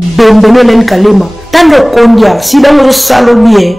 bembele eleni kalema tanda okondia sida yango ozosalo bien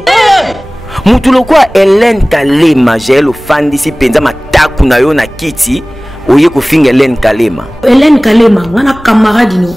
motu lokola helene kalema jael ofandisi mpenza mataku na yo na kiti oye kofinga helene kalema helene kalema nga na camarade no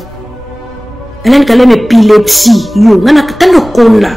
helene kalema epilepsie yo nga na tanda okonda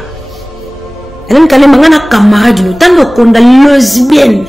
helene kalema nga na camarade no tanda okonda lesbienne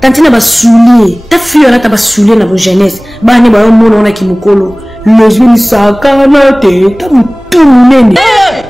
tantina basulie ta fille alata basulie na bogenese bana nde bayo mona wana kimokolo lesbi misakana te ta motu monene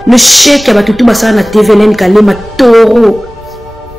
le cheke ya bato tu basala na tvln kalema toro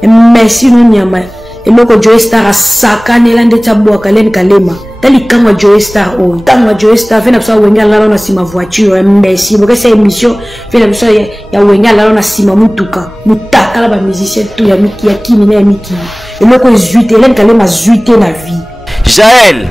merci no nyama eloko joe star asakanela ndeti abwaka lene kalema ta likambo ya joe star oyo ntango ya joe star ve na biso ya wenge alala na nsima voiture ya mbesi bokesa émission ve na biso ya wenge alala na nsima motuka motakala bamusicien tu ya kimi na ya mikili eloko ezwi te elene kalema azwi te na vie jael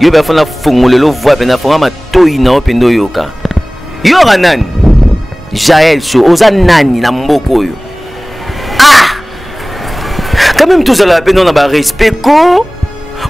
yo mpe afanda fongolelo voi mpenza fonga matoi na yo mpenza oyoka yo oka nani jael so oza nani na mboka oyo ah quand même tozalaka mpe nao na barespect ko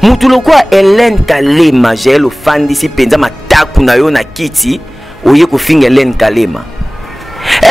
motu lokola helene kalema jael ofandisi mpenza mataku na yo na kiti oye kofinga helene kalema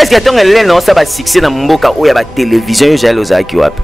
estce ntango helene naosala basuccès na mboka oyo ya batelevizio yo jael ozalaki wapi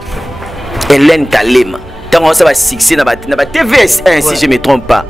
helene kalema ntango aosa basuccès na ba tvs 1 si je me trompe pas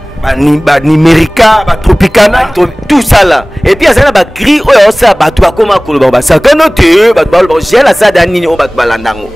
banimerica batropicana tout ça là epuis azali na bacri oyo aosala bato bakoma koloba basakano te bato baloba gel asala da nini oyo bato balanda yango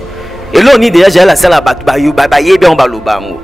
eloo nini deja gel asala bato bayebi yango baloba yango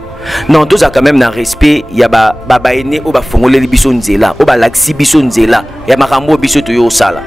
non tozalaka meme na respect ya babaene oyo bafongoleli biso nzela oyo balakisi biso nzela ya makambo oyo biso toyo osala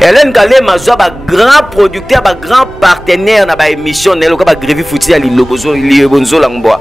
helene kalema azwa bagrand producteur bagrand partenaire na baémission na ye lokola bagrevi futi ya lilobonzola ngboa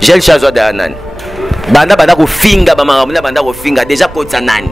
gel cha azwa daya nani banda banda kofinga bamakambo na banda kofinga deja kotisa nani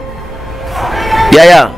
yaya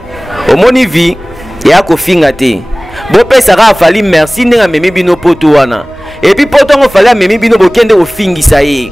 omoni vi yaya kofinga te bopesaka afali merci ndenge amemi bino poto wana epuis poto yango fali amemi bino bokende kofingi sa ye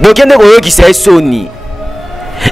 boke nde koyokisa ye soni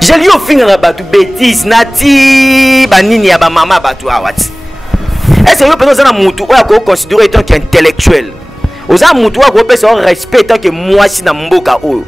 jeli yo ofingaka bato betise na ti banini ya bamama ya bato awa ti ese yo mpenza oza na motu oyo akoconsidere etant ke intellectuel oza na motu oyo akopesa yo respect etant ke mwasi na mboka oyo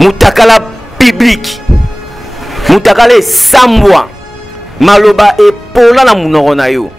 motakala publike motakala esambwa maloba epola na monoko na yo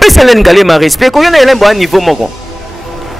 pesa helen galema respect koyo na elembo ya niveau moko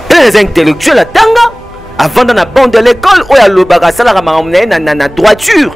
helen eza intellectuel atanga avanda na bande ya l'école oyo alobaka asalaka makambo na ye na droiture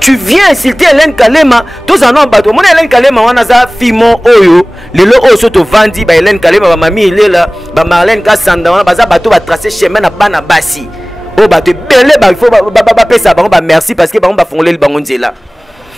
tu viens insulter helen kalema tozala na bato omona helen kalema wana aza fimo oyo lelo oyo so tovandi ba helen kalema bamami elela bamarlene kasanda wana baza bato batrace chemin na bana basi oyo bato ebele bapesa bango bamerci parce que bango bafongoleli bango nzela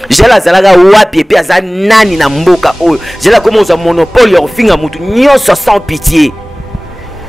jala azalaka wapi epe aza nani na mboka oyo jala komi ozwa monopole ya kofinga motu nyonso sans pitie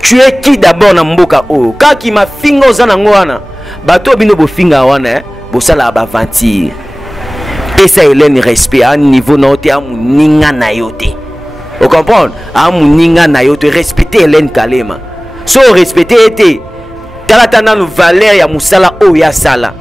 tu es qui d'abord na mboka oyo kaki mafinga oza nango wana bato oyo bino bofinga wana eh? bosalaka baventure pesa helene respect a niveau na yo te a moninga na yo te ocomprendre a moninga na yo te respecte helene kalema so orespecte ye te talata nanu valeur ya mosala oyo asala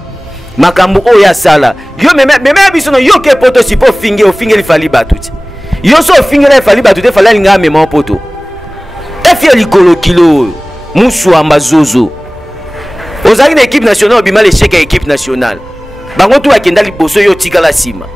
makambo oyo asala yo memea biso na yo ke poto sipo ofingi ofingeli fali bato ti yo so ofingela efali bato te fali alinga amema poto efi ya likolo kilo oyo musuamba zozo ozalaki na équipe nationale obima lechec ya équipe nationale bango tu akenda liboso yo otikala nsima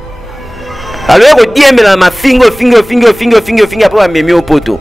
aloya kodiembela na mafinga ofingi ofingi ofingi ofingi ofingi apres bamemi opoto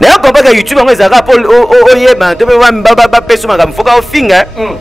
nayo kompaka youtube yango ezalaka mpo oyeba to mpe bapeso makambo foka ofinga hmm.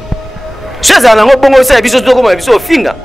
so ezala nango bongo osala biso tokoma biso ofinga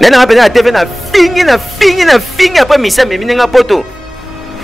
naye nanga mpenza na tv na fingi na fingi na fingi apres misa memi ndenge poto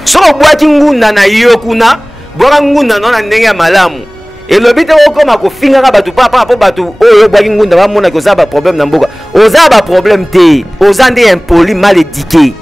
soki obwaki ngunda na yo kuna bwaka ngunda nao na ndenge ya malamu elobi te okoma kofingaka bato papa mpo bato oyo obwaki ngunda bamonaki oza baproblème na mboka oza baproblème te oza nde impoli mal édike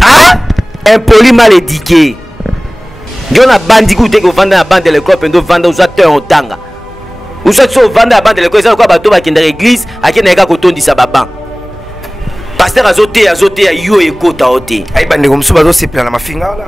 ah impoli mal éduqué yo na bandi kutu eke ovanda na bande ya lekolo mpenza ovanda ozwa temps otanga ozwa ti so ovanda na bande ya lekolo eza lokola bato bakendaka eglize akendaka kaka kotondisa baban paster azoteya azoteya yo ekota o te ayi bandeko mosusu bazosepela na mafinga wana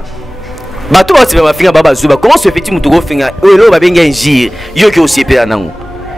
bato basepela mafinga ba bazuba comment se fait-il moto kofinga oyo eloko babengi injire yo oke osepela nango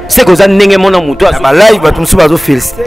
seke oza ndenge mona motu balive bato mosusu bazofelisite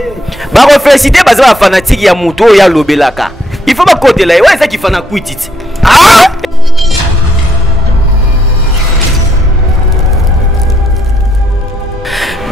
bakofelisite baza bafanatike ya motu oyo alobelaka il faut bakotela ye oyo eza kifana kuititi ah!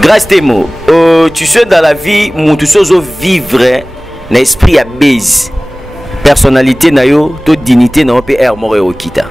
grace temo euh, tu sais dans la vie motu so ozo vivre na esprit ya base personnalité na yo to dignité na yo mpe aire moko ekokita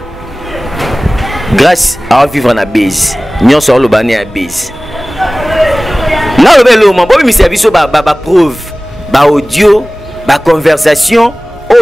grace awa vivre na base nyonso aoloba ne ya base naloba eloma bobimisa ya biso bapreuve baaudio baconversation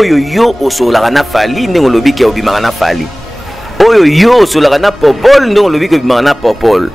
oyo yo osololaka na fali ndenge olobi ke obimaka na fali oyo yo osololaka na popole ndenge olobi ke obimaka na popole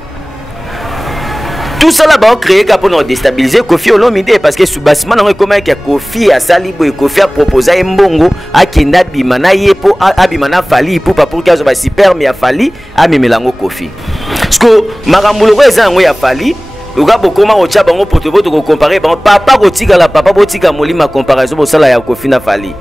tout ça là bao créer ka pona déstabiliser Kofi Olomide parce que sous basement nango ekoma ya Kofi asali boye Kofi a proposa ye mbongo akenda bima na ye po abima na Fally pour pas pour kazo ba superme ya Fally amemela ngo Kofi parce que makambo loko eza yango ya Fally luka bokoma kotya bango poto po tokokompare bango papa kotikala papa botika molima comparaison bosala ya Kofi na Fally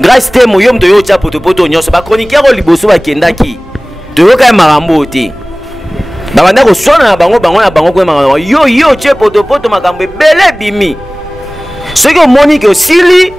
grace temo yo moto yo otya potopoto nyonso bachroniqueur oyo liboso bakendaki toyoka ya makambo oyo te babanda koswana na bango bango na bango koyemaka bango yo yo tye potopoto makambo ebele ebimi soki omoni ke osili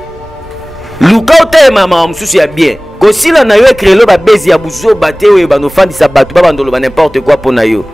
luka otelema makambo mosusu ya bien kosila na yo ekrelo babezi ya buzoba te oyo banda ofandisa bato babanda oloba nimporte kua mpo na yo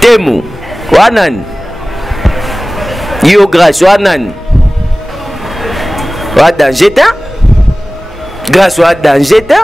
temu wanani yo grace wanani wa danger te grace wa danger te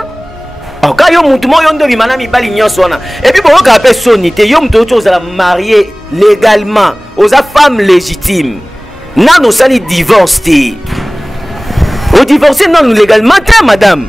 oka yo mutu moko yo nde obima na mibali nyonso wana epuis boyokaka mpe soni te yo moto outi ozala marie légalement oza femme légitime nanu osali divorce te odivorce nanu légalement te madame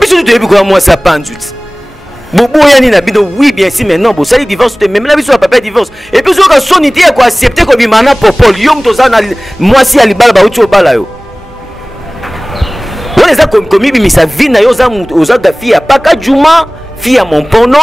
biso tu toyebi koya mwasi apanzu ti boboyani na bino oui bien si maintenant bosali divorce te memela biso ya papa ya divorce epuis ozoyoka soni te ya koaccepte kobima na popole yo moto oza na mwasi ya libala bauti obala yo wana eza komibimisa vie na yo oza gafi ya paka juma fille ya mompono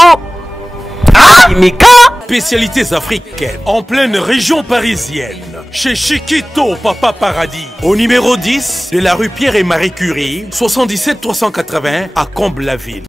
ah! imika spécialités africaines en pleine région parisienne chez Chiquito Papa Paradis au numéro 10 de la rue Pierre et Marie Curie 77 380 à Comble-la-Ville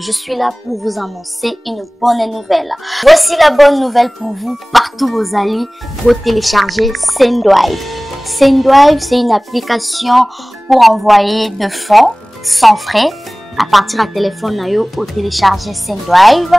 Je suis là pour vous annoncer une bonne nouvelle. Voici la bonne nouvelle pour vous, partout vos amis, vous télécharger Sendwive Sendwive c'est une application pour envoyer de fonds sans frais à partir ya telefone na yo otélécharge sendrive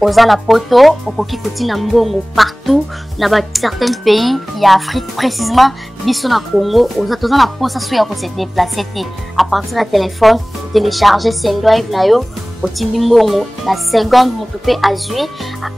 oza na poto okoki kotina mbongo partout na ba certains pays ya afrique précisement biso na congo oza toza na mposa so ya kose déplace te à partir ya téléphone télécharge sendrive na yo otindi mbongo na seconde moto mpe azwi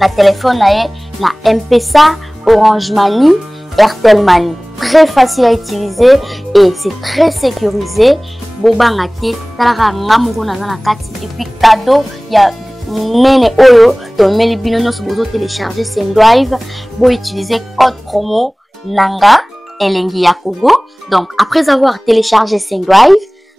na telefone na ye na mpesa orange mani airtel mani très facile à utiliser et c'est très sécurisé bobanga te talaka nga moko naza na kati epuis cadeau ya monene oyo tomeli bino nyonso bozo telecharge sendrive boutilize code promo nanga elengi ya congo donc après avoir téléchargé sendrive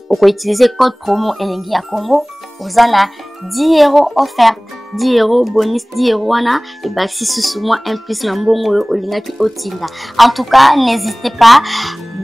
okoutilize code promo elengi ya congo oza na 10 euro offerte 10 euro bonus 10 euro wana ebakisi susu mwa un plus na mbongo oyo olingaki otinda en tout cas n'hésite pas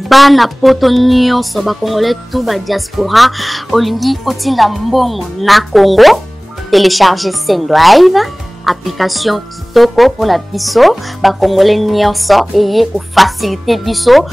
bana poto nyonso bacongolais tout badiaspora olingi otinda mbongo na congo télécharge sendrive application kitoko mpona biso bacongolais nyonso eye kofacilite biso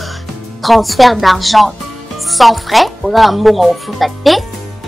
transfert d'argent sans frais oza na mbongo kofuta te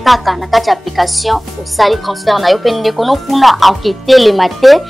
kaka na kati ya application osali transfert na yo mpe ndeko no kuna aoketelema te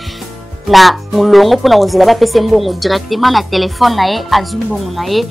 na molongo mpona kozela bapesa mbongo directement na telefone na ye azwi mbongo na ye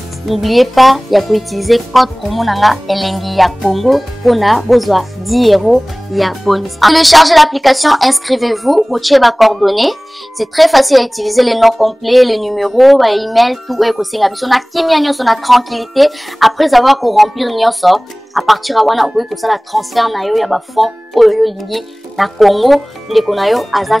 n'oubliez pas ya koutilize code promo na nga elengi ya congo mpona bozwa 10 euro ya bonus telecharge l'application inscrivez-vous botie bacoordonnées c'est très facile à utiliser les noms complets les numéros ba email tout oyo ekosenga biso na kimia nyonso na tranquillité après avoir ko remplir nyonso à partir ya wana okoki kosala transfert na yo ya bafond oyo yo olingi na congo ndeko na yo aza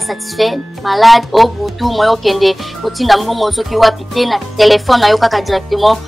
satisfait malade o butu moye okende kotinda mbongo soki wapi te na telefone na yo kaka directement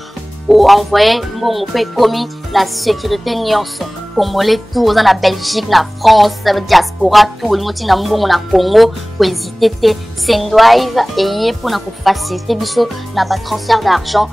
o envoyer mbongo mpe ekomi na sécurité nyonso congolais tout oza na belgique na france diaspora tout olingo ntina mbongo na congo kohésite te sendwive eye mpona kofacilite biso na batransfert d'argent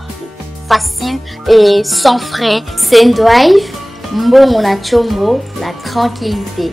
facile et sans frais sendwive mbongo na combo la tranquillité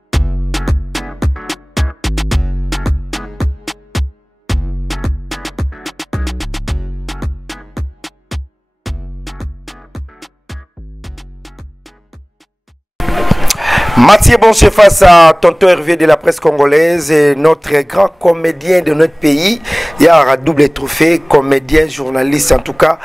Mathieu Bonche face à Tonton Hervé de la presse congolaise et notre grand comédien de notre pays. Il y a un double trophée, comédien, journaliste en tout cas,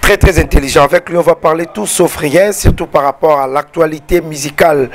très très intelligent. Avec lui, on va parler tout sauf rien, surtout par rapport à l'actualité musicale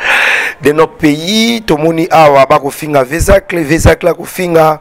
de nos pays tomoni awa bakofinga vesacle vesacle akofinga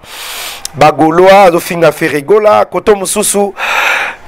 bagolois azofinga feregola koto mosusu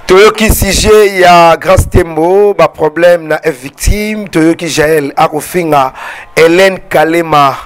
toyoki sujet ya grace tembo baproblème na f victime toyoki jael akofinga hélène kalema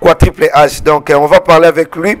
quoi triple h donc on va parler avec lui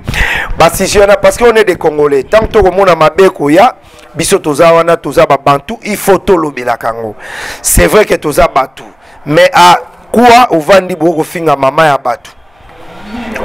basujet wana parce qu'on est des congolais tant tokomona mabe ekoya biso toza wana toza babantu il faut tolobelaka yango c'est vrai que toza bato mais a kuwa ovandi bokoki kofinga mama ya bato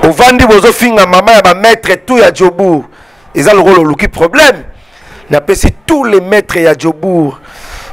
ovandi bozofinga mama ya bamaître tout ya jobour eza lokola oluki problème napesi tous les maîtres ya jobour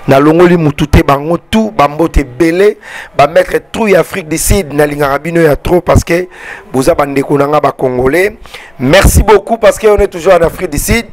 nalongoli mutu te bango tout bambote ebele bamaître tout ya afrique du sud nalingaka bino ya trop parce que boza bandeko na nga bacongolais merci beaucoup parce que on est toujours en afrique du sud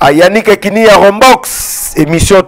ah, Yannick akini ya rombox émission à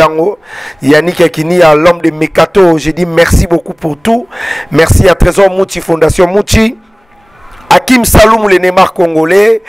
yango Yannick akini à l'homme de mekato je dis merci beaucoup pour tout merci à trésor Mouti, fondation Mouti. Hakim Saloum, le Némar congolais.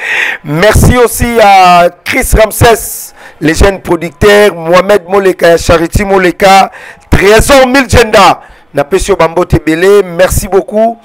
Merci aussi à Chris Ramsès, les jeunes producteurs, Mohamed Moleka, Charity Moleka, 13 Miljenda. napesi yo bambote ebele merci beaucoup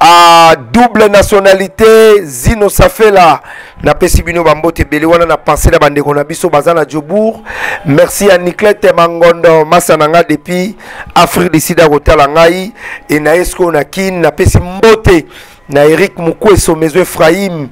a double nationalité zino safela napesi bino bambote ebele wana na pense na bandeko na biso baza na jobourg merci ya niclete mangondo masa na ngai depuis afrique du sud akotala ngai e na esco na kin napesi mbote na eric mukweso maison ephraim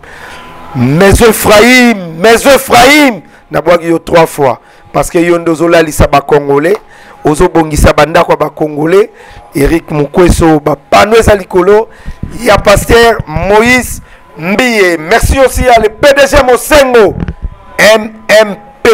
maison ephraim maison ephraim nabwaki yo trois fois parce que yo nde ozolalisa bacongolais ozobongisa bandako ya bacongolais eric mukweso bapano eza likolo ya pasteur moïse mbiye merci aussi ya le pdg mosengo mmp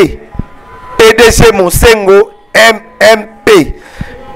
pdg mosengo mmp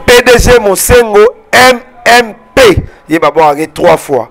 pdg mosengo mmp ye babwakaki trois fois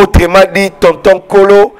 autrement dit tonton kolo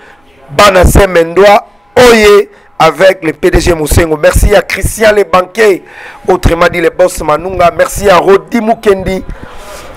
bana semendwa oye avec le pdg mosengo merci à christian le banquier autrement dit le boss manunga merci à rodi mukendi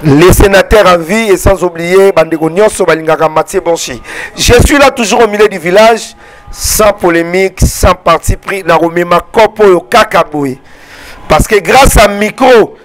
les sénateurs en vie et sans oublier bandeko nyonso balingaka matie bonchi je suis là toujours au milieu du village sans polémique sans parti pris nakomema kopo oyo kaka boye parce que grâce à micro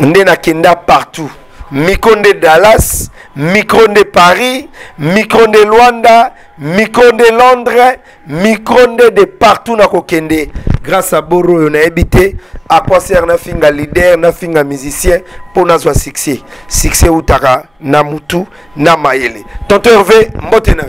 nde nakenda partout micro nde dallas micro nde paris micro nde luanda micro nde londres micro nde de partout nakokende grâce à boro oyo nayebi te aquaser nafinga leader nafinga musicien mpo nazwa succès succès eutaka na mutu na mayele tonto herve mbote na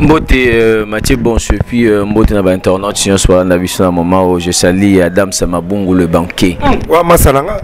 mbote euh, mathieu bonso epuis euh, mbote na bainternaute nyonso balanda biso na moma oyo je sali adams mabungu le banquet hmm, wa masala nga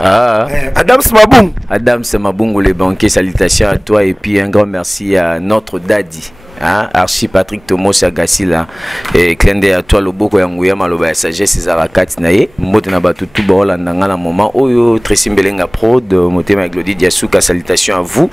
Ah. Eh, Adams Mabung. Adams Mabung, les banquiers, salutations à toi et puis un grand merci à notre daddy. hein? archi patrick tomos ya gasila eh, clin d'oeil à toi loboko ya nguya maloba ya sagesse ezalaka kati na ye mbote na bato tu baolanda nga na moment oyo tracy mbelenga prod motema ya glodi diasuka salutation à vous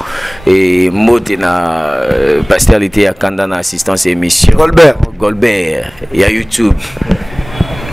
et mbote na euh, pasteur lite ya kanda na assistance ya émission golbert golbert ya youtube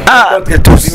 ah,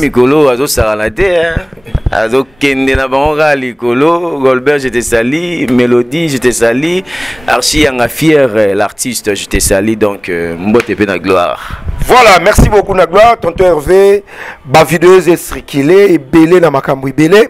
mikolo azosakana te hein? azokende na bango kaka likolo golbert je te sali mélodie je te sali archi yanga fiere l'artiste je te sali donc euh, mbote mpe na gloire voilà merci beaucoup na gloire tonto herve bavideos estrikile ebele na makambo ebele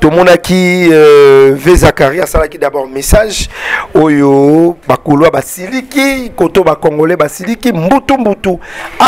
tomonaki euh, ve zakari asalaki d'abord message oyo bakolwa basiliki koto bacongolais basiliki mbutu mbutu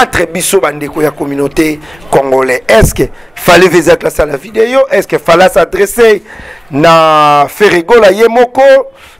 entre biso bandeko ya communauté congolais est ce que fale vezak asala video est ce que fale asadresse na ferigola ye moko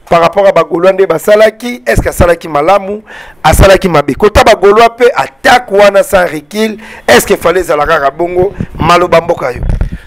par rapport ya bagolois nde basalaki est ce que asalaki malamu asalaki mabe kota bagolois mpe atake wana sans recul est ce que fale ezala kaka bongo maloba mboka yo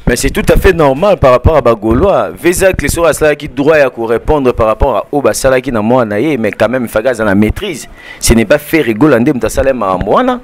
mais c'est tout à fait normal par rapport à bagolois visa clesor asalaki droit ya korépondre par rapport à oyo basalaki na mwana na ye mais quand même faka aza na maîtrise ce n'est pas fait rigola nde moto asala ye makambo wana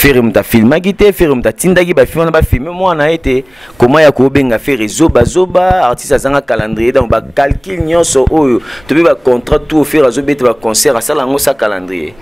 ferre moto afilmaki te ferre moto atindaki bafilme wana bafilme mwana ete koma ya kobenga ferre zobazoba artiste azanga calendrier donc bacalcule nyonso oyo tobe bacontrat tout ferre azobeta baconcert asala yango sa calendrier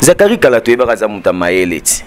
zakari kala toyebaka aza moto ya mayele ti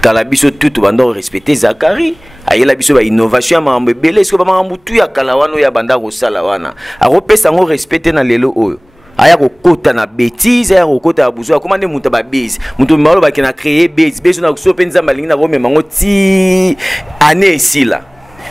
kala biso tutu banda korespecte zakari ayela biso bainnovation ya makambo ebele esiko bamakambo tu ya kala wana oyo abanda kosala wana akopesa yango respect te na lelo oyo aya kokota na betise aya kokota na bozwi akoma nde moto ya babase moto mema olobaki na créer base base na biso mpe nzambe alingi na komema yango ti ane esila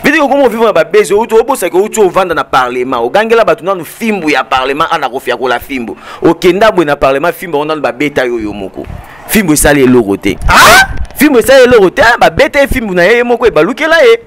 vidi kokoma ovivre na babase outi obosaki outi ovanda na parlement ogangela bato nanu fimbu ya parlement ana kofiakola fimbu okenda boye na parlement fimbu yango nanu babeta yo yo moko fimbu esali eloko te ah! fimbu esali eloko te ah, babeta ye fimbu na ye ye moko ebalukela ye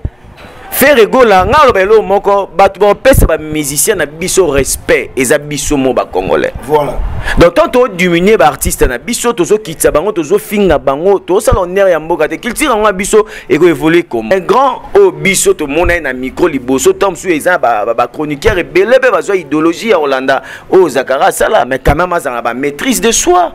Ferre Gola nga loba eloko moko bato bapesa ba musicien na biso respect eza biso mo ba congolais. Voilà. Donc tant to diminuer ba artiste na biso tozo kitisa bango tozo finga bango to sala honneur ya mboka te culture yango biso eko évoluer comme. Un grand o biso to mona na micro liboso tant su eza ba ba, ba chroniqueur ebele pe bazo idéologie ya Hollanda o Zakara sala mais quand même azanga ba maîtrise de soi.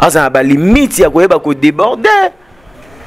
Azanga ba limite ya koyeba ko déborder.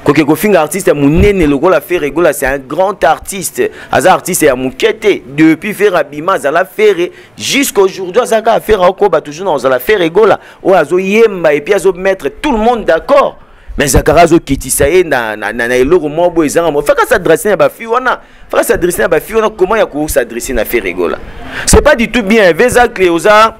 koke kofinga artiste ya monene lokola ferre gola c'est un grand artiste aza artiste ya moke te depuis ferre abima azala ferre jusqu'aujourd'hui aza kaka ferre akoba toujours na kozala ferre gola oyo azoyemba epuis azomettre tout le monde d'accord mais zakara azokitisa ye na, na, na, na eloko moko boye ezanga mo faka s'adresse na bafi wana faka s'adresse na bafi wana comment ya kosadresse na ferre gola c'est pas du tout bien vezacle oza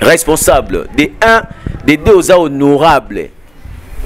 responsable de 1 de 2 oza honorable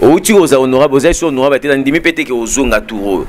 outi oza honorable ozali so honorable te nandimi mpe te ke ozonga tour oyo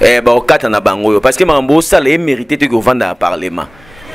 eh, baokata na bango oyo parce que makambo osala emérite te ke ovanda na parlement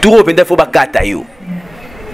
tour oyo mpenza fo bakata yo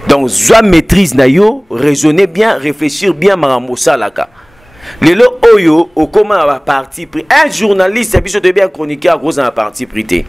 donc zwa maîtrise na yo raisonner bien réfléchir bien makambo osalaka lelo oyo okóma na baparti pris un journaliste biso toyebi ya chroniqueur akoza na parti pris te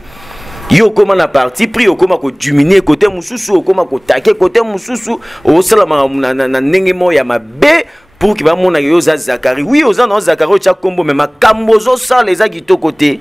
yo okóma na parti pris okóma kodiminue kote mosusu okóma kotake kote mosusu osalama na ndenge moko ya mabe pour que bamonaka yo oza zakari oui oza na zakari otya nkombo me makambo ozosala eza kitoko te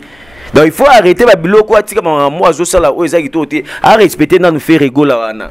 donc il faut arrêter babiloko atika makambo azosala oyo eza kitoko te arespecte nanu fe regola wana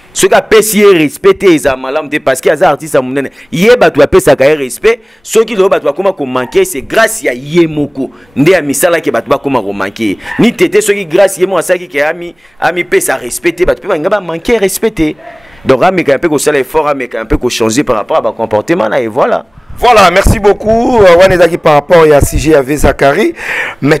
soki apesi ye respect te eza malamu te parce que aza artiste ya monene ye bato bapesaka ye respect soki lelo bato bakóma komanke se grâce ya ye moko nde ya misalaki bato bakóma komanke ye ni tete soki grâce ye moko asalaki keyami amipesa respect te bato mpe balinga bamanke respect te donc amekana mpe kosala effort amekana mpe kochanger par rapport ya bacomportement na ye voilà voilà merci beaucoup euh, wana ezalaki par rapport ya sujet ya vesakari mais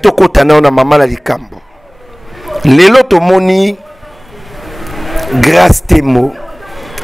tokota nao na mama na likambo lelo tomoni grace temo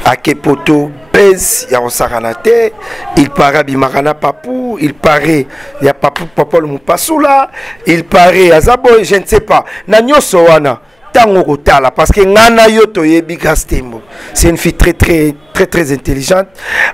ake poto pèse ya kosakana te il paraît abimaka na papu il paraît ya papu papole mopasula il paraît aza boye je ne sais pas na nyonso wana ntango okotala parce que ngai na yo toyebi grace tembo c'est une fille très très très très intelligente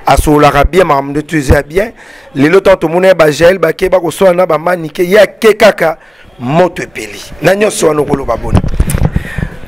asololaka bien makambo nde toza bien lelo ntango tomona ye bajael bake bakosola na bamanike ye ake kaka moto epeli na nyonso wana okoloba boni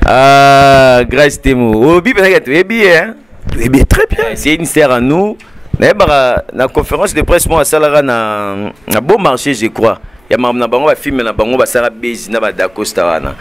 ah, grace temo oyebi oh, mpenaka toyebi ye eh? toyebi ye très bien c'est une sere à nous nayebaka na conférence de presse moko asalaka na, na beau marché je crois ya makambo na bango bafilme na bango basala bezi na badacosta wana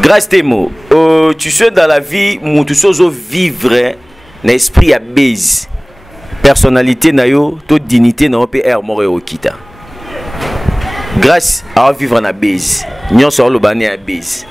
grace temo euh, tu sois dans la vie motu so ozo vivre na esprit ya bezi personnalité na yo to dignité na yo mpe aire moko ekokita grace aovivre na base nyonso aoloba ne ya base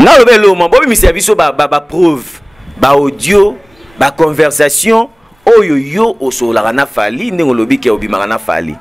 nga aloba eloma bobimisa biso bapreuve baaudio baconversation oyo yo osololaka na fali ndenge olobi ke obimaka na fali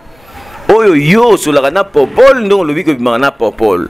oyo yo osololaka na popol ndenge olobi ke obimaka na popol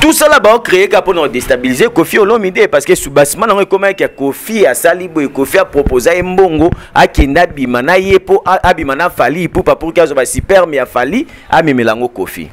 tout ça là ba créer ka pour nous déstabiliser Kofi Olomide parce que soubassement na comme que Kofi a sali boy Kofi a proposé un mbongo a kenda bima na ye po a bima na Fally pour pas pour kazo ba super mais a Fally a memelango Kofi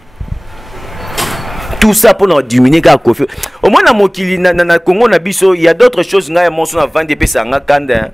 tout ça pour nous diminuer ka Kofi au moins na mokili na, na, na Congo na biso il y a d'autres choses nga ya monso na vendre pe sanga kanda hein.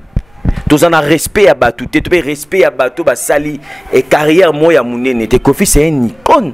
toza na respect ya bato te to mpe respect ya bato basali e carrière moko ya monene te kofi c'est un icône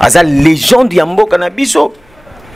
aza légende ya mboka na biso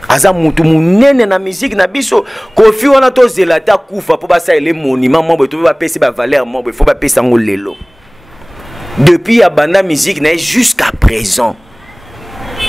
aza mutu monene na miziki na biso kofi wana tozela ata kufa mpo basalela monument moko boye to mpe bapesi bavaleur moko boye fo bapesa yango lelo depuis abanda musique na ye jusqu'à présent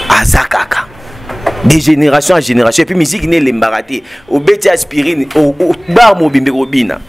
aza kaka de génération en génération epuis musique ne elembaka te obeti aspirine bar mobimbi kobina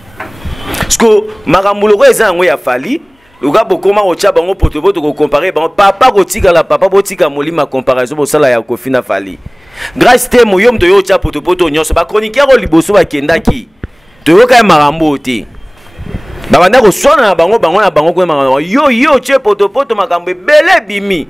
ceke makambo lokola eza yango ya fali loka bokoma kotya bango potopoto kokompare bango papa kotikala papa botika molimo ya comparaison bosala ya kofi na fali grace temo yo moto yo otya potopoto nyonso bachronikiere oyo liboso bakendaki toyoka ya makambo oyo te babanda koswana na bango bango na bango kuna makambo yo yo tye potopoto makambo ebele ebimi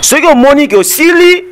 soki omoni ke osili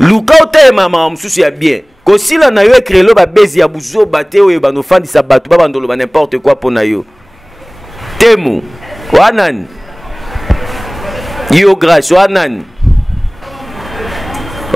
luka otelema makambo mosusu ya bien kosila na yo ekrelo babezi ya buzoba te oyo banofandisa bato babanda oloba nimporte koi mpo na yo temo wanani yo grace wanani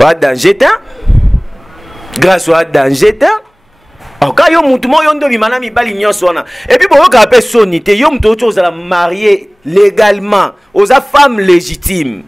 wa danger te grace wa danger te oka yo mutu moko yo nde obima na mibali nyonso wana epuis boyokaka mpe soni te yo moto oti ozala marie légalement oza femme légitime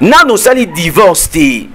nano osali divorce te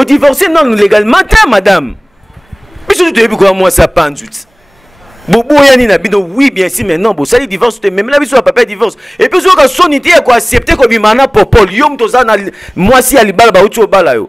odivorce nano légalement te madame biso tu toyebi koya mwasi apanzu ti boboyani na bino oui bien si mais non bosali divorce te memela biso ya papa ya divorce epuis ozoyoka soni te ya koaccepte kobima na popole yo moto oza na mwasi ya libala bauti obala yo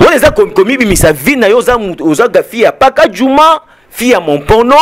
wana eza komibimisa vie na yo oza moto oza gafi ya paka juma fi ya mompono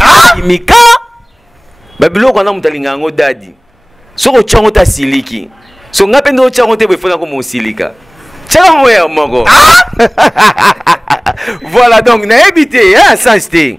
ah! imika babiloko wana moto alinga yango dadi soki otya yango te asiliki so ngai mpe nde otya yango te boye fona yango mosilika tyaka yango ya moko ah! voilà donc nayebi te ya sens te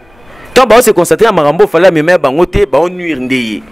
quand bao se concentrer na makambo fallait amema ya bango te bao nuire nde ye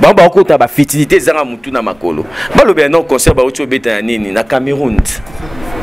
bango bakokota bafitilité ezanga motu na makolo balobela no concert bauti obeta ya nini na cameroun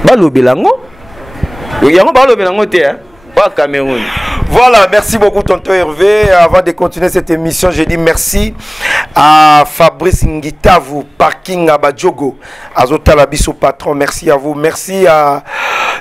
balobela yango yango balobela yango te oya cameroun Voilà, merci beaucoup Tonton Hervé. Avant de continuer cette émission, je dis merci à Fabrice Ngitavu, Parking Abadjogo, Azotala Bisso Patron, merci à vous. Merci à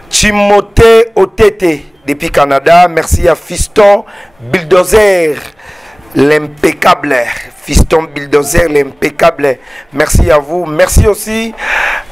Timothée Otete, depuis canada merci ya fiston bulldozer l'impeccable fiston bulldozer l'impeccable merci à vous merci aussi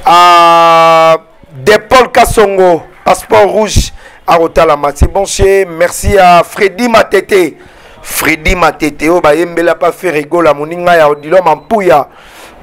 à depol kasongo passeport rouge akotalama c'est bon chez merci à freddy matete freddy matete oyo oh, bayembela pa ferregola moninga ya odiloma mpuya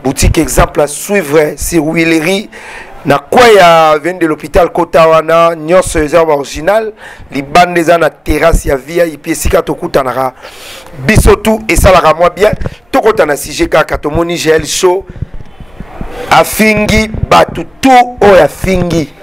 boutique exemple à suivre c'est Willery na coin ya vene de l'hôpital kota wana nyonso eza original libanda eza na terrasse ya vip esika tokutanaka biso tu esalaka mwa bien tokota na sujet kaka tomoni gl show afingi bato tu oyo afingi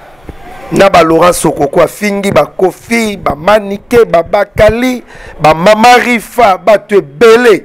na balaurent sokoko afingi bakofi bamanike babakali bamamarifa bato ebele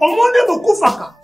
omoni bokufaka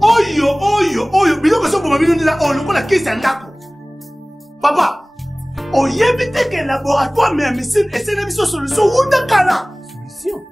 oyo oyo oyo biloko ezoboma bino ndela oyo lokola kisi ya ndako papa oyebi te ke laboratoire ya misine esene biso solution wuta kala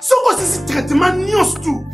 soki osisi traitement nyonso tu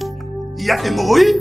ya hemoroïde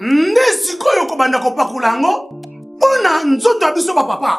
nde sikoyo kobanda kopakola yango mpo na nzoto ya biso bapapa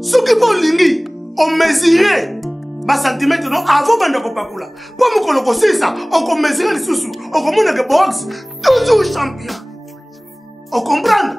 soki mpo olingi omesire basantimetre no avant banda kopakola mpo mokolo kosilisa okomesire lisusu okomonake box toujours champion okomprendre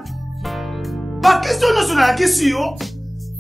bakestio nyonso nayakisi yo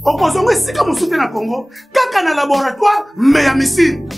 okozonga esika mosusu te na congo kaka na laboratoire me ya misine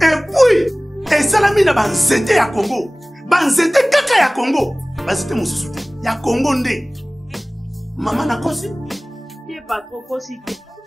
epuis esalami na banzete ya congo banzete kaka ya congo banzete mosusu te ya congo nde mama nakosi te patro kosi te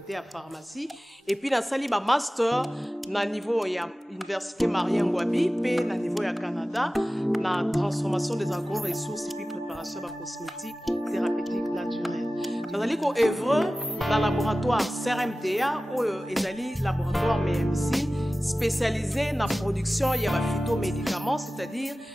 faculté ya pharmacie et puis nasali ba master na niveau ya université marien ngwabi mpe na niveau ya canada na transformation des agro ressources et puis préparation ya bacosmétique thérapeutique naturelle nazali koevre na laboratoire crmta oyo ezali laboratoire mmc spécialisé na production ya baphytomédicaments c'est-à-dire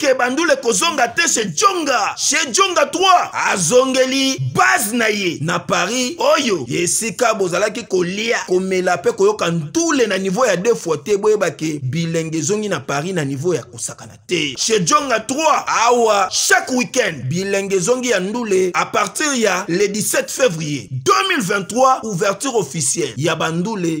que bandule kozonga te chez Djonga chez Djonga 3 azongeli base na ye na Paris oyo esika bozalaki kolia komela mpe koyoka ndule na niveau ya deux fois te boyebake bilenge ezongi na Paris na niveau ya kosakana te chez Djonga 3 awa chaque week-end bilenge ezongi ya ndule à partir ya le 17 février 2023 ouverture officielle ya bandule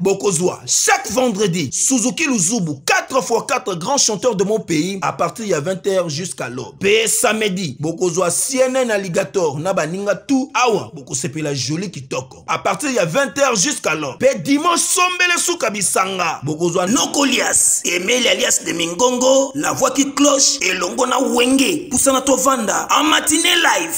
bokozwa chaque vendredi Suzuki Luzubu 4 x 4 grands chanteurs de mon pays à partir ya 20h jusqu'à l'aube pe samedi bokozwa CNN Alligator na baninga tout awa bokosepela jolie kitoko à partir ya 20h jusqu'à l'heure mpe dimanche sombele suka bisanga bokozwa noko lias emeli alias de mingongo na voaki cloche elongo na wenge pusana tovanda en matine live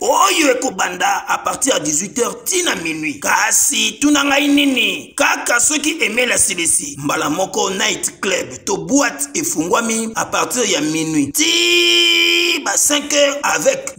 oyo ekobanda à partir ya 18h ti na minuit kasi tuna ngai nini kaka soki emeli asilisi mbala moko night club to boite efungwami à partir ya minuit ti ba 5h avec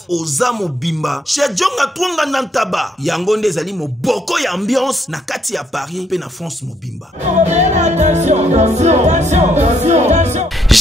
oza mobimba chez jonga twonga na ntaba yango nde ezali moboko ya ambiance na kati ya paris mpe na france mobimba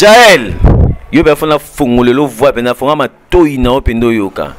jael yo mpe afona fongolelo voi mpenza fonga matoi na yo mpenza oyoka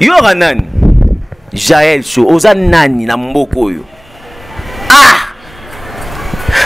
yo oka nani jael so oza nani na mboka oyo ah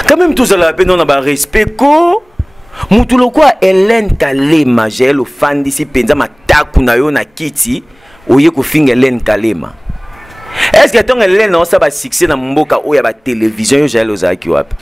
quand même tozalaka mpe nao na barespect ko motu lokola helene kalema jael ofandisi mpenza mataku na yo na kiti oye kofinga helene kalema estce ntongo helene naosa basuccès na mboka oyo ya batelevizio yo jael ozalaki wapi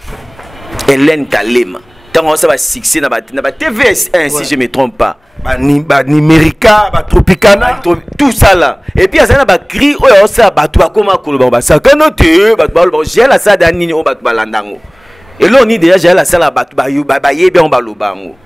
helene kalema ntango aosa basuccès na batv 1 si je me trompe pas banimerica batropicana tout ça là epuis azali na bacri oyo aosala bato bakoma koloba basakana te bato baloba gel asala da nini oyo bato balanda yango eloko nini deja gel asala bato bayebi yango baloba yango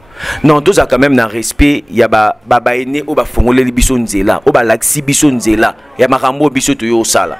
non tozala quand même na respect ya babaene oyo bafongoleli biso nzela oyo balakisi biso nzela ya makambo oyo biso toyo osala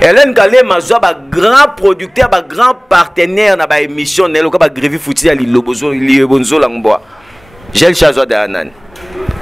Hélène Kalema zwa ba grand producteur ba grand partenaire na ba émission na ye lokola ba grevi futi ya lilobo lilobo nzola ngboa Gel Chazo da nani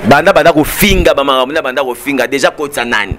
banda banda kofinga bamakambo na banda kofinga deja kotisa nani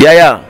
yaya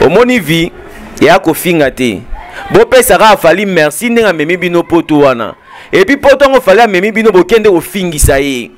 omoni vi yaya kofinga te bopesaka afali merci ndenge amemi bino poto wana epuis poto yango fali amemi bino bokende kofingisa ye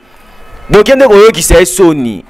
bokende koyokisa ye soni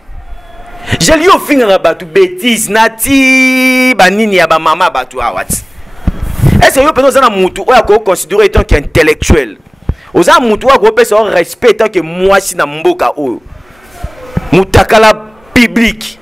jeli yo ofingaka bato betise na ti banini ya bamama bato awa ti ese yo mpenza oza na motu oyo akoki considere etant qu'intellectuel oza mutu oyo akopesa yo respect tant que mwasi na mboka oyo mutakala publique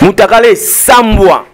mutakala esambwa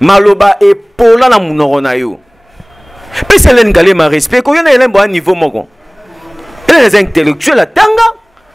maloba epola na monoko na yo pesa eleni kalema respect koyo na elembo ya niveau moko eleni eza intellectuel atanga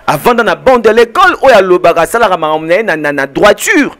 avanda na bande de l'école oyo alobaka asalaka makambo na ye na droiture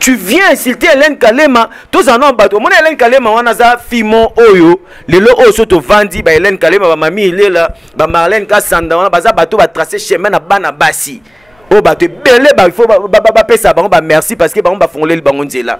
tu viens insulter Hélène Kalema tozala na bato omona Hélène Kalema wana aza fimon oyo lelo oyo so tovandi ba Hélène Kalema ba Mami Ilela ba Marlène Kasanda wana baza bato ba tracer chemin na bana basi oyo bato ebele ba faut bapesa bango ba merci parce que bango bafongoleli bango nzela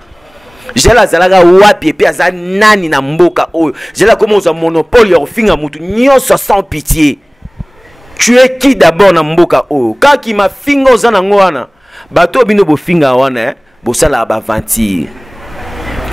jela azalaka wapi epe aza nani na mboka oyo jela komi ozwa monopole ya kofinga motu nyonso sans pitié tu es qui d'abord na mboka oyo kaki mafinga oza nango wana bato bino bofinga wana eh, bosalaka baventure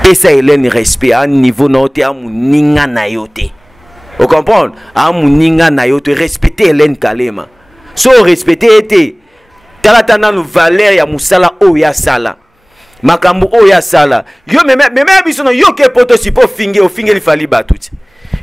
pesa helene respect a niveau na yo te a moninga na yo te ocomprendre a moninga na yo te respecte helene kalema so orespecte ye te talata nanu valeur ya mosala oyo ya sala makambo oyo ya sala yo meme ya biso na yo ke poto sipo ofinge ofingeli fali bato ti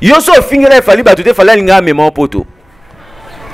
yo so ofingela efali bato te fali alingaka mema o poto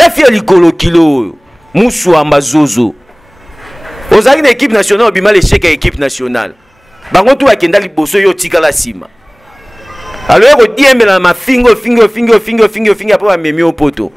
efi ya likolo kilo oyo musuamba zozo ozalaki na équipe nationale obima lechec ya équipe nationale bango tu bakenda liboso yo otikala nsima alo ye kodiembela na mafinga ofingi ofingi ofingi ofingi ofingi apres bamemi yo poto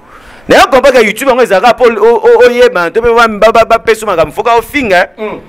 naye okompaka youtube yango ezalaka mpo oyebana to mpe bapeso makambo foka ofinga mm.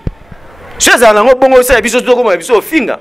so ezala nango bongo osala biso tokoma biso ofinga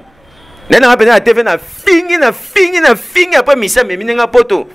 naye nanga mpenza na tv na fingi na fingi na fingi apres misa amemi ndenga poto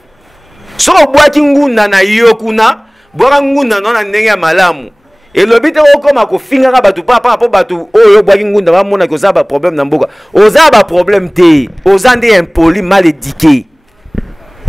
soki obwaki ngunda na yo kuna bwaka ngunda na na ndenge ya malamu elobi te okoma kofingaka bato papa mpo bato oyo obwaki ngunda bamonaki oza baproblème na mboka oza baproblème te oza nde impoli mal édiqué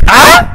ah?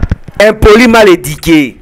impoli mal édiqué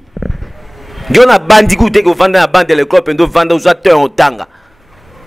yo na bandi kutu teke ovanda na bande le club pende ovanda ozwa te otanga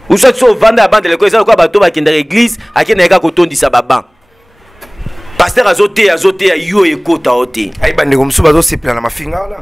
usa ti ovanda na bande le club eza lokola bato bakendaka église akendaka kaka kotondisa baban pasteur azoteya azoteya yo ekota yo te ayi bandeko mosusu bazosepela na mafinga wana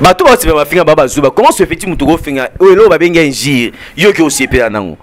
bato basepela mafinga ba bazuba comment se fait-il moto kofinga oyo eloko babengi injire yo ke osepela nango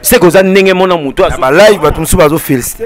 seke oza ndenge mona moto balive bato mosusu bazofelisite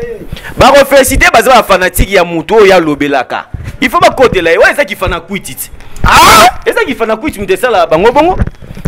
bakofelisite baza bafanatike ya moto oyo alobelaka il faut bakotela ye oyo eza kifana kwititi ah! eza kifana kwiti moto esalaka bango bongo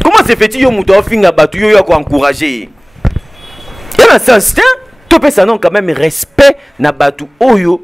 comment se fait-il yo moto aofinga bato yo yo akoencourage ye ya na sens te topesa non quand même respect na bato oyo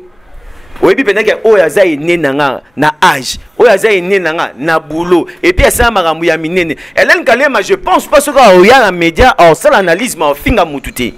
oyebi mpenza ke oyo aza ene na nga na age oyo aza ene na nga na boulot epuis asala makambo ya minene helen kalema je pense pas soki aoya na média aosala analyse ma ofinga motu te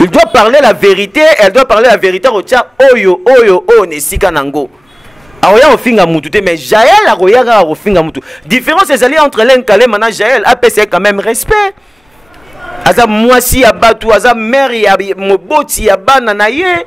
il doit parler la vérité elle doit parler la vérité akotya oyo oyo oyo na esika na yango akoya kofinga motu te mais jael akoya kaka kofinga motu différence ezali entre helen kalema na jael apesa ye quand même respect aza mwasi ya bato aza mare ya moboti ya bana na ye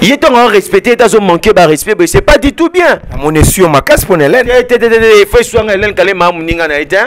ye ntango arespecte ye te azomanke barespect boye c'est pas du tout bien amoni esio makasi mpona helene te te te te fo eswanga helene kalema moninga na ye te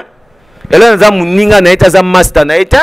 helene aza moninga na ye te aza masta na ye te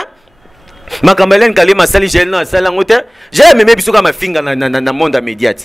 makambo helene kalema asali jael no asali yango te jael ameme biso kaka mafinga na monde ya media te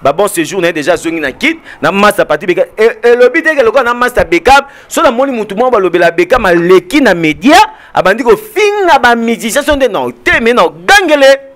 ba bon séjour na ye déjà azongi na kit na master parti beka elobi e, te ke lokola na master bekam so namoni motu moko balobela bekam aleki na média abandi kofinga bamusicien so nde na oteme na ogangele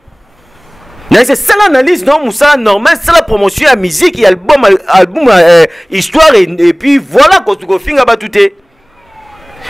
nayese sala analyse no mosala normal sala promotion ya musique ya album album euh, histoire et puis voilà kofinga bato te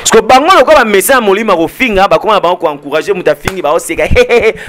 siko bango lokola bamesa ya molimo akofinga bakoma na bango koencourage moto afingi baoseka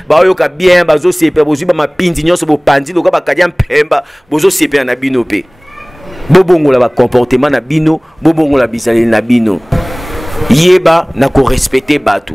baoyoka bien bazosepela bozwi bamapinzi nyonso bopanzi lokola bakadi ya mpemba bozosepela na bino mpe bobongola bacomportement na bino bobongola bizaleli na bino yeba na korespecte bato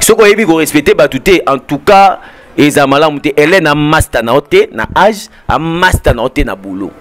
soki oyebi korespecte bato te en tout cas eza malamu te helena masta na yo te na age amasta na yo te na boulot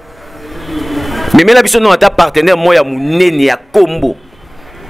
memela biso nano ata partenaire moko ya monene ya kombo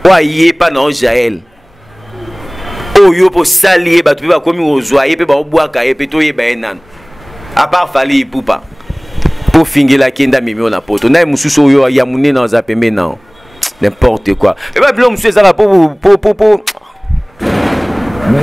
oyo aye epa na yo jael oyo mpo osali ye bato mpe bakomi kozwa ye mpe baobwaka ye mpe toyeba ye nano apart fali ipupa mpo ofingelaki ye nde amemi yo na poto naye mosusu oyo ya monene aza pembe na yo n'importe quoi eba biloko mosusu ezaka mpo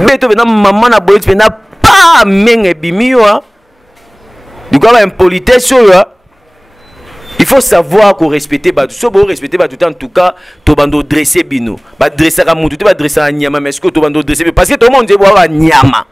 beto mpe na mama na boyeti mpe na pa menge ebimi yo likola ba impolitesse oyo ah. il faut savoir ko respecter bato so bo respecter bato te en tout cas tobanda odresse bino badressaka motu te badressaka nyama mais sikoyo tobanda odresse bino parce que tomonde nzebo aka nyama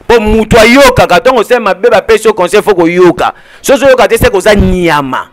mpo motu ayokaka ntongo osali mabe bapesi yo conseil fo koyoka soki oyoka te seke oza nyama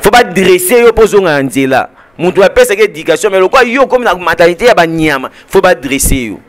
fo badresse yo mpo ozonga na nzela moto apesaki éducation mais lokola yo okomi na mentalité ya banyama fo badresse yo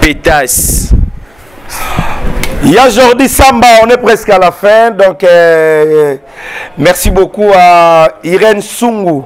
pétasse Il y a Jordi Samba, on est presque à la fin. Donc, euh, merci beaucoup à Irène Sungu.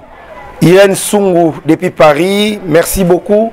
Irène Sungu depuis Paris, merci beaucoup.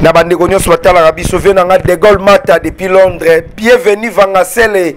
Nabande Gognon sur la Rabi Sauvé, Nanga de Gaulle Mata depuis Londres. Bienvenue Vangasele.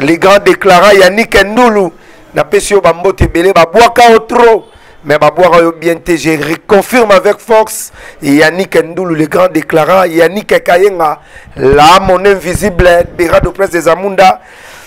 le grand déclarant yannick ndulu napesi yo bambote ebele babwaka yo trop mais babwaka yo bien te je reconfirme avec force yannick ndulu le grand déclarant yannick kayenga la mon invisible de radio presse des amunda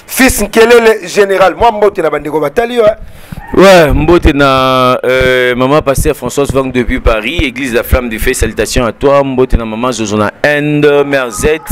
fils nkelele général mwa mbote na bandeko batali yo ouais mbote na euh, maman pasteur françoise vang depuis paris église la flamme du fait salutations à toi mbote na maman zozo na inde merzette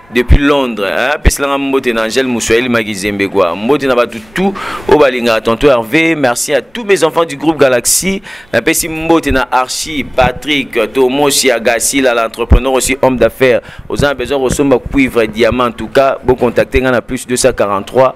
depuis londres hein? apesela nga mbote na angèle mosuaeli makizembe kua mbote na bato tout oyo balingaka tonto herve merci à tous mes enfants du groupe galaxie napesi mbote na archi patrick tomosi agasi lala entrepreneur aussi homme d'affaires oza na besoin kosomba cuivre diamant en tout cas bocontacte ngai na plus 243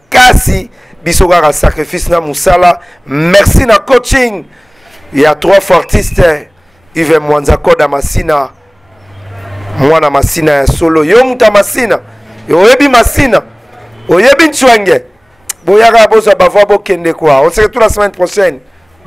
makasi biso kaka sacrifice na musala merci na coaching ya trois fortiste ive mwanza koda masina mwana masina ya solo yo moto ya masina oyebi masina oyebi nswenge boyaka bozwa bavoi bokende kwa oseke tu la semaine prochaine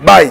bai